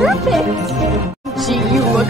Gee, you look.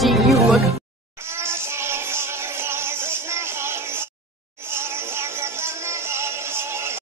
Gee, you look.